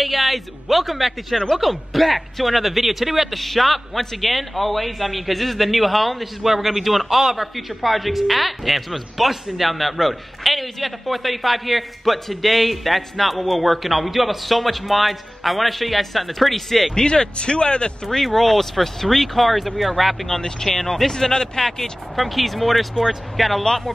Hey guys, welcome back to the channel. Welcome back to another video. Today we're at the shop once again, always. I mean, because this is the new home. This is where we're gonna be doing all of our future projects at. Damn, someone's busting down that road. Anyways, we got the 435 here, but today that's not what we're working on. We do have so much mods. I wanna show you guys something that's pretty sick. These are two out of the three rolls for three cars that we are wrapping on this channel. This is another package from Kies Motorsports. Got a lot more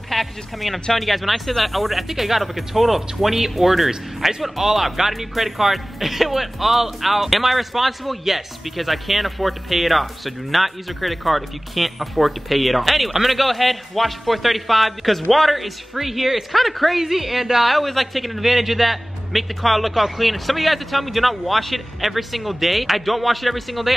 packages coming in. I'm telling you guys, when I say that I ordered, I think I got like a total of 20 orders. I just went all out, got a new credit card, it went all out. Am I responsible? Yes, because I can't afford to pay it off. So do not use a credit card if you can't afford to pay it off. Anyway, I'm gonna go ahead, wash the 435 because water is free here. It's kind of crazy and uh, I always like taking advantage of that make the car look all clean. Some of you guys are telling me do not wash it every single day. I don't wash it every single day.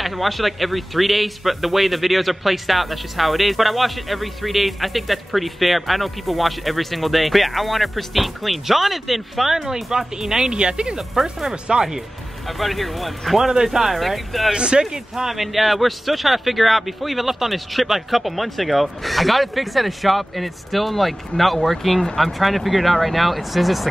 I wash it like every three days, but the way the videos are placed out, that's just how it is. But I wash it every three days. I think that's pretty fair. I know people wash it every single day. But yeah, I want it pristine clean. Jonathan finally brought the E90 here. I think it's the first time I ever saw it here. I brought it here once. One other time, right? Second time. Second time, and uh, we're still trying to figure out, before we even left on this trip like a couple months ago, I got it fixed at a shop and it's still like not working. I'm trying to figure it out right now. It says it's the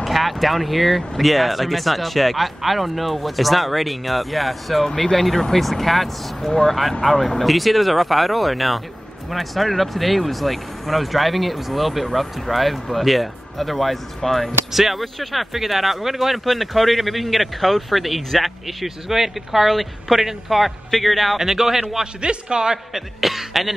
cat down here. The Yeah, like it's not up. checked. I, I don't know what's It's wrong. not readying up. Yeah, so maybe I need to replace the cats or I, I don't even know. Did you say there was a rough idle or no? It- when I started up today, it was like, when I was driving it, it was a little bit rough to drive, but Yeah. otherwise it's fine. So yeah, we're still trying to figure that out. We're gonna go ahead and put in the code reader. Maybe we can get a code for the exact issue. So let's go ahead, get Carly, put it in the car, figure it out, and then go ahead and wash this car, and then, and then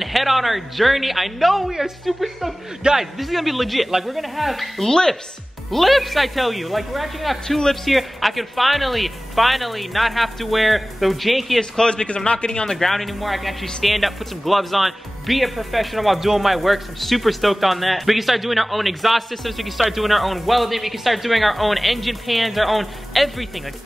head on our journey. I know we are super stoked. Guys, this is gonna be legit. Like, we're gonna have lifts. Lifts, I tell you. Like, we're actually gonna have two lifts here. I can finally, finally not have to wear the jankiest clothes because I'm not getting on the ground anymore. I can actually stand up, put some gloves on, be a professional while doing my work. So I'm super stoked on that. We can start doing our own exhaust systems. We can start doing our own welding. We can start doing our own engine pans, our own everything. Like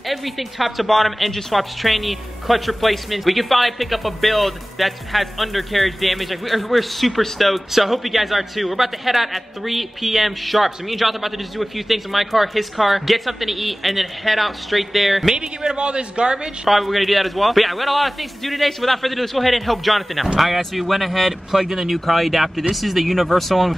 everything top to bottom, engine swaps, training, clutch replacements. We can finally pick up a build that has undercarriage damage. Like we're, we're super stoked. So I hope you guys are too. We're about to head out at 3 p.m. sharp. So me and Jonathan are about to just do a few things in my car, his car, get something to eat, and then head out straight there. Maybe get rid of all this garbage. Probably we're gonna do that as well. But yeah, we got a lot of things to do today. So without further ado, let's go ahead and help Jonathan out. All right, guys, so we went ahead, plugged in the new Carly adapter. This is the universal one,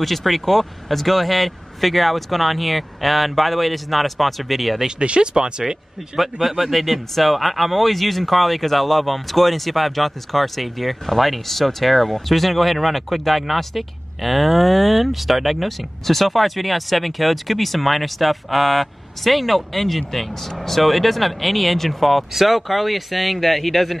which is pretty cool. Let's go ahead, figure out what's going on here. And by the way, this is not a sponsored video. They, sh they should sponsor it, but but but they didn't. So I, am always using Carly because I love them. Let's go ahead and see if I have Jonathan's car saved here. The lighting is so terrible. So we're just gonna go ahead and run a quick diagnostic and start diagnosing. So so far it's reading out seven codes. Could be some minor stuff. Uh, saying no engine things. So it doesn't have any engine fault. So Carly is saying that he doesn't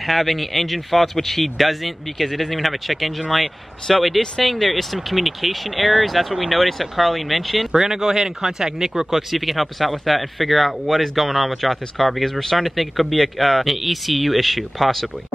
have any engine faults, which he doesn't because it doesn't even have a check engine light. So it is saying there is some communication errors. That's what we noticed that Carly mentioned. We're gonna go ahead and contact Nick real quick, see if he can help us out with that and figure out what is going on with Jonathan's car because we're starting to think it could be a, uh, an ECU issue, possibly.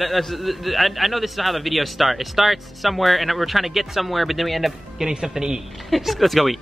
I, I know this is how the videos start. It starts somewhere and we're trying to get somewhere, but then we end up getting something to eat. Let's go eat.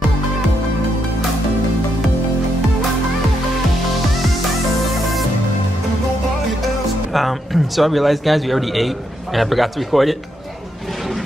Um, so I realized, guys, we already ate, and I forgot to record it.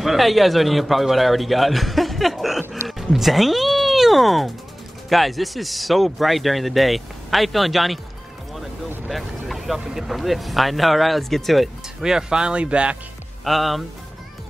Yeah, you guys already knew probably what I already got. Damn! Guys, this is so bright during the day. How you feeling, Johnny? I want to go back to the shop and get the lift. I know, right? Let's get to it. We are finally back. Um,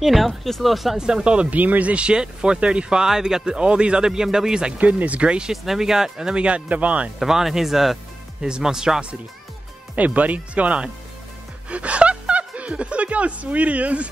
you know, just a little something, something with all the Beamers and shit. 435. We got the, all these other BMWs. Like goodness gracious. And then we got, and then we got Devon. Devon and his uh, his monstrosity. Hey, buddy, what's going on? Look how sweet he is.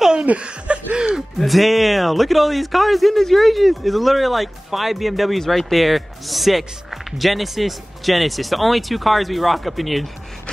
Oh, no. Damn, look at all these cars, goodness gracious. It's literally like five BMWs right there, six. Genesis, Genesis. The only two cars we rock up in here.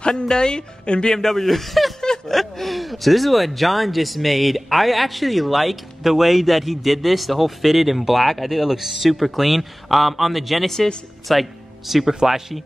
Hyundai and BMW. so this is what John just made. I actually like the way that he did this, the whole fitted in black. I think it looks super clean. Um, on the Genesis, it's like super flashy.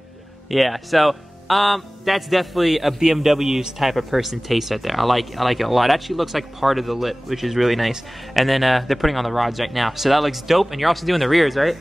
Yeah, so um, that's definitely a BMW's type of person taste right there. I like I like it a lot. It actually looks like part of the lip, which is really nice. And then uh, they're putting on the rods right now. So that looks dope. And you're also doing the rears, right?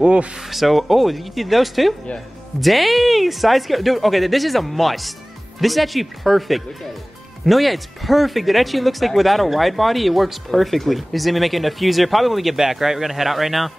Oof. So, oh, you did those too? Yeah. Dang, side scale. Dude, okay, this is a must. This is actually perfect. Look at it. No, yeah, it's perfect. It actually looks like without a wide body, it works perfectly. This is gonna be making a diffuser probably when we get back, right? We're gonna head out right now.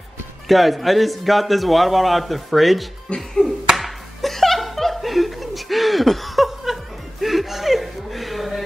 Guys, I just got this water bottle out of the fridge.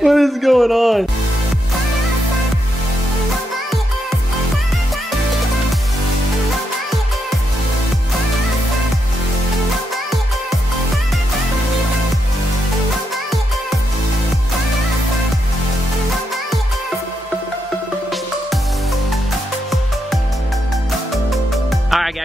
what is going on?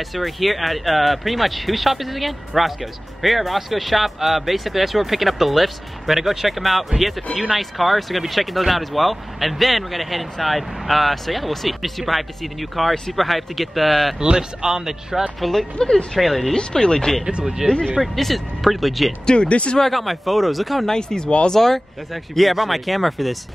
So we're here at uh, pretty much, whose shop is this again? Roscoe's. We're here at Roscoe's shop. Uh, basically, that's where we're picking up the lifts. We're gonna go check him out. He has a few nice cars, so we're gonna be checking those out as well. And then we're gonna head inside. Uh, so yeah, we'll see. Just super hyped to see the new car. Super hyped to get the lifts on the truck. For look, look at this trailer, dude. This is pretty legit. It's legit, This is dude. pretty. This is pretty legit, dude. This is where I got my photos. Look how nice these walls are. That's actually Yeah, I brought my camera for this.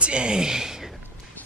Dang.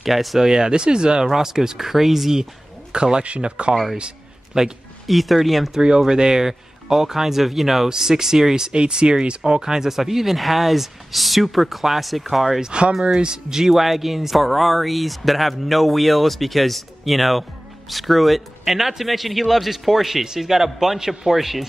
Guys, so yeah, this is uh, Roscoe's crazy collection of cars. Like E E30 M3 over there, all kinds of, you know, 6 Series, 8 Series, all kinds of stuff. He even has super classic cars, Hummers, G-Wagons, Ferraris that have no wheels because, you know, screw it. And not to mention, he loves his Porsches. He's got a bunch of Porsches.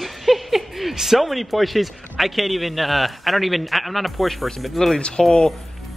so many Porsches, I can't even, uh, I don't even, I'm not a Porsche person, but literally this whole,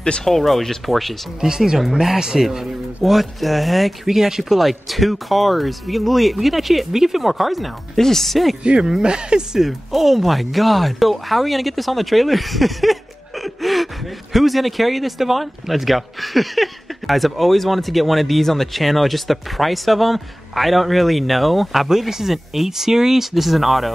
this whole row is just Porsches. These things are massive. What the heck? We can actually put like two cars. We can literally, we can actually, we can fit more cars now. This is sick. They're massive. Oh my God. So how are we gonna get this on the trailer? Who's gonna carry this, Devon? Let's go. Guys, I've always wanted to get one of these on the channel. Just the price of them, I don't really know. I believe this is an 8 series. This is an auto.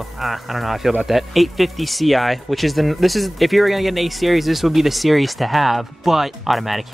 Uh, I don't know how I feel about that. 850 Ci, which is the, this is, if you were gonna get an 8 series, this would be the series to have, but automatic.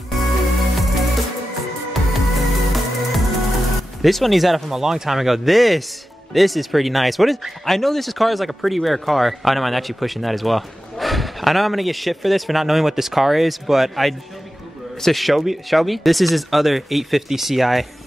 This one he's out it from a long time ago. This, this is pretty nice. What is, I know this is car is like a pretty rare car. I don't mind actually pushing that as well. I know I'm gonna get shit for this for not knowing what this car is, but I, it's a Shelby, Shelby. This is his other 850 Ci,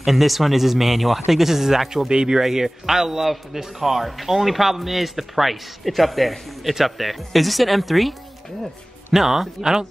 and this one is his manual. I think this is his actual baby right here. I love this car. Only problem is the price. It's up there. It's up there. Is this an M3? Yeah. No, I don't.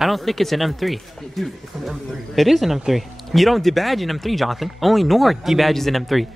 I don't think it's an M3. Dude, it's an M3. It is an M3. You don't debadge an M3, Jonathan. Only Nour debadges an M3.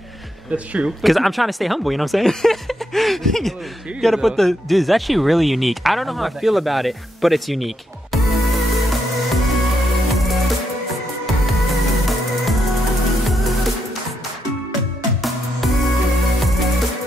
That's true. Because I'm trying to stay humble, you know what I'm saying? you gotta put the. Dude, it's actually really unique. I don't know how I feel about it, but it's unique.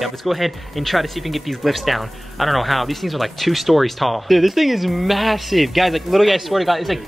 Yeah, let's go ahead and try to see if we can get these lifts down. I don't know how. These things are like two stories tall. Dude, this thing is massive. Guys, like little guys, swear to God, it's like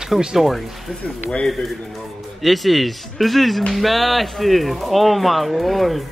two stories. This is way bigger than normal. Then. This is this is massive. Oh my lord.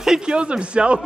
he kills himself.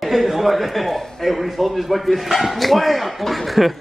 Hey, when he's holding his butt, this wham!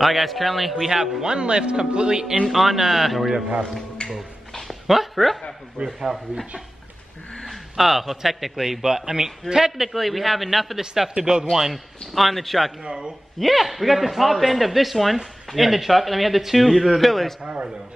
All right, guys. Currently, we have one lift completely in on. Uh, No, we have half of both. what? For real? We have half of each. Oh, well, technically, but I mean, technically, we have enough of the stuff to build one on the truck. No. Yeah, we got the top end of this one in the truck, and then we have the two Neither pillars. have power though.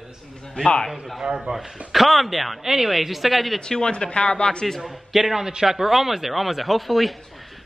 Alright. power boxes. Calm down. Anyways, we still gotta do the two ones of the power boxes, get it on the truck. We're almost there, almost there. Hopefully,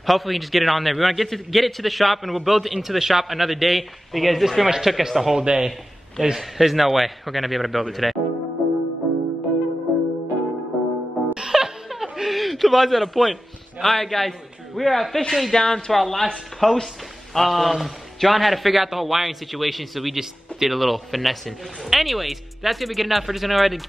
hopefully we can just get it on there. We wanna get to get it to the shop and we'll build it into the shop another day because this pretty much took us the whole day. There's there's no way we're gonna be able to build it today. Devon's at a point. Alright guys, we are officially down to our last post. Um John had to figure out the whole wiring situation, so we just did a little finessing. Anyways, that's gonna be good enough. We're just gonna go ahead and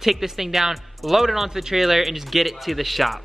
take this thing down, load it onto the trailer, and just get it to the shop.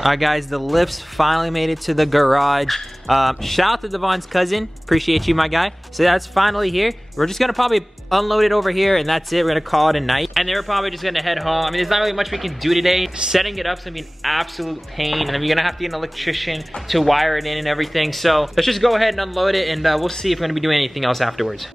All right, guys, the lifts finally made it to the garage. Um, shout out to Devon's cousin. Appreciate you, my guy. So that's finally here. We're just gonna probably unload it over here, and that's it. We're gonna call it a night. And then we're probably just gonna head home. I mean, there's not really much we can do today. Setting it up's gonna be an absolute pain, and then you're gonna have to get an electrician to wire it in and everything. So let's just go ahead and unload it, and uh, we'll see if we're gonna be doing anything else afterwards.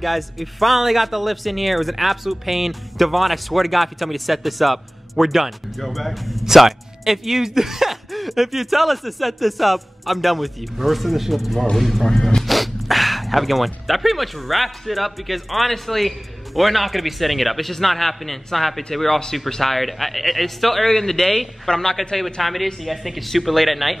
Guys, we finally got the lifts in here. It was an absolute pain. Devon, I swear to God, if you tell me to set this up, we're done. Go back. Sorry. If you if you tell us to set this up, I'm done with you. We're finishing up tomorrow. What are you talking about? Have a good one. That pretty much wraps it up because honestly, we're not gonna be setting it up. It's just not happening. It's not happening today. We're all super tired. I, it's still early in the day, but I'm not gonna tell you what time it is. So you guys think it's super late at night.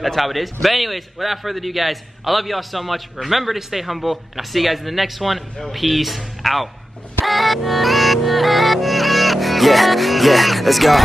That's how it is. But anyways, without further ado, guys, I love you all so much. Remember to stay humble, and I'll see you guys in the next one. Peace out. Yeah, yeah, let's go.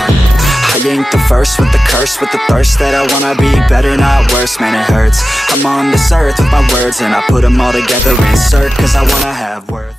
I ain't the first with the curse, with the thirst that I wanna be better, not worse, man, it hurts. I'm on this earth with my words, and I put them all together, insert, cause I wanna have worth.